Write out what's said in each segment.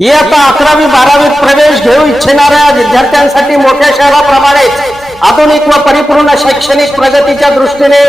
इयत्ता अकरावी बारावीत प्रवेश घेऊ इच्छिणाऱ्या विद्यार्थ्यांसाठी मोठ्या शहराप्रमाणेच आधुनिक व परिपूर्ण शैक्षणिक प्रगतीच्या दृष्टीने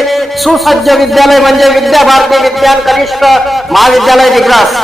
सुसज्ज विद्यालय म्हणजे विद्या भारती विज्ञान कनिष्ठ महाविद्यालय दिग्रास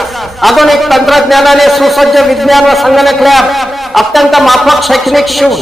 आधुनिक तंत्रज्ञानाने सुसज्ज विज्ञान व संगणक लॅब अत्यंत माफक शैक्षणिक शिव.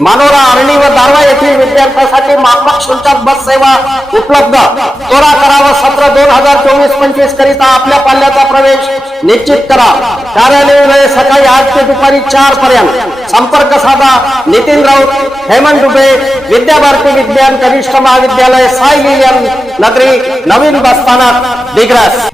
मानोरा आर्णी व दारवा येथील विद्यार्थ्यांसाठी माफक शुल्कात बस सेवा उपलब्ध. त्वरा करा व सत्र दोन हजार चोवीस पंचवीस करिता आपल्या पाल्याचा प्रवेश निश्चित करा. कार्यालय वेळ सकाळी आठ ते दुपारी चार पर्यंत. संपर्क साधा. नितीन राऊत हेमंत दुबे विद्याभारती विज्ञान कनिष्ठ महाविद्यालय साई लिलियन नगरी नवीन बसस्थानक दिग्रस.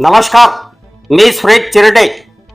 नमस्कार. मी सुरेश चिरडे.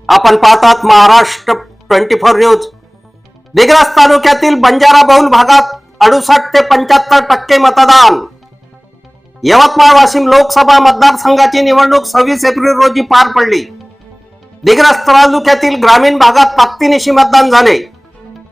आपण पाहतात Maharashtra twenty four news. Digras तालुक्यातील बंजारा बहुल भागात अडुसष्ट ते पंच्याहत्तर टक्के मतदान. यवतमाळ वाशिम लोकसभा मतदारसंघाची निवडणूक सव्वीस एप्रिल रोजी पार पडली. दिग्रस तालुक्यातील ग्रामीण भागात ताकदीनिशी मतदान झाले.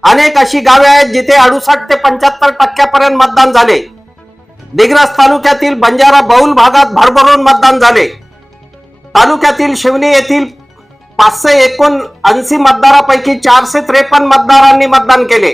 अनेक अशी गावे आहेत जिथे अडुसष्ट ते पंच्याहत्तर टक्क्यापर्यंत मतदान झाले. दिग्रस तालुक्यातील बंजारा बहुल भागात भरभरून मतदान झाले. तालुक्यातील शिवणी येथील पाचशे एकोण ऐंशी मतदारापैकी चारशे त्रेपन्न मतदारांनी मतदान केले.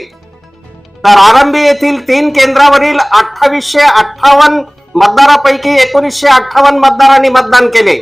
तर आरंभी येथील तीन केंद्रावरील अठ्ठावीसशे अठ्ठावन्न मतदारापैकी एकोणीसशे अठ्ठावन्न मतदारांनी मतदान केले.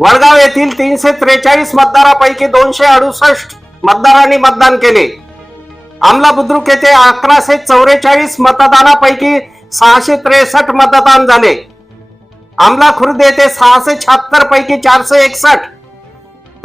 वडगाव येथील तीनशे त्रेचाळीस मतदारापैकी दोनशे अडुसष्ट मतदारांनी मतदान केले. आमला बुद्रुक येथे अकराशे चौवेचाळीस मतदानापैकी सहाशे त्रेसष्ट मतदान झाले. आमला खुर्द येथे सहाशे शहात्तर पैकी चारशे एकसष्ट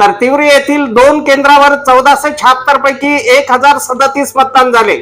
तर तिवरी येथील दोन केंद्रावर चौदाशे शहात्तर पैकी एक हजार सदतीस मतदान झाले.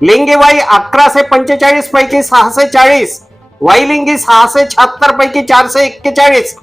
लिंगीबाई अकराशे पंचेचाळीस पैकी सहाशे चाळीस वाईलिंगी सहाशे शहात्तर पैकी चारशे एक्केचाळीस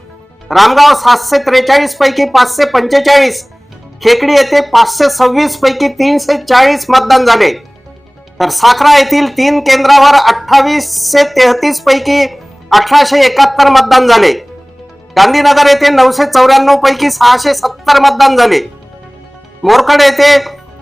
रामगाव सातशे त्रेचाळीस पैकी पाचशे पंचेचाळीस खेकडी येथे पाचशे सव्वीस पैकी तीनशे चाळीस मतदान झाले. तर साखरा येथील तीन केंद्रावर अठ्ठावीसशे तेहतीस पैकी अठराशे एकाहत्तर मतदान झाले. गांधीनगर येथे नऊशे चौऱ्याण्णव पैकी सहाशे सत्तर मतदान झाले. मोरकड येथे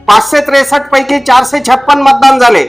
पाचशे त्रेसष्ट पैकी चारशे छप्पन मतदान झाले.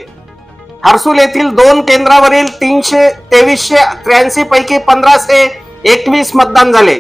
हर्सूल येथील दोन केंद्रावरील तीनशे तेवीसशे त्र्याऐंशी पैकी पंधराशे एकवीस मतदान झाले.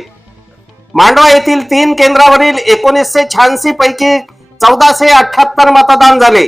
मांडवा येथील तीन केंद्रावरील एकोणीसशे शहाऐंशी पैकी चौदाशे अठ्याहत्तर मतदान झाले.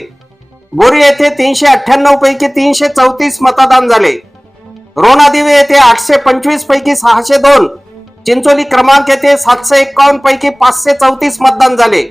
बोरी येथे तीनशे अठ्ठ्याण्णव पैकी तीनशे चौतीस मतदान झाले. रोणादिवे येथे आठशे पंचवीस पैकी सहाशे दोन चिंचोली क्रमांक येथे सातशे एकावन्न पैकी पाचशे चौतीस मतदान झाले.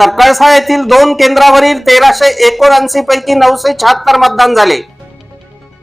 तर कळसा येथील दोन केंद्रावरील तेराशे एकोणऐंशी पैकी नऊशे शहात्तर मतदान झाले.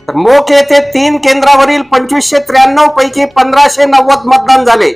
तर मोख येथे तीन केंद्रावरील पंचवीसशे त्र्याण्णव पैकी पंधराशे नव्वद मतदान झाले.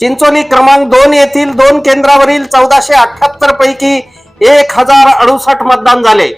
चिंचोली क्रमांक दोन येथील दोन केंद्रावरील चौदाशे अठ्याहत्तर पैकी एक हजार अडुसष्ट मतदान झाले.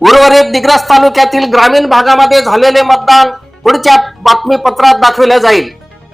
उर्वरित दिग्रस तालुक्यातील ग्रामीण भागामध्ये झालेले मतदान पुढच्या बातमीपत्रात दाखविले जाईल.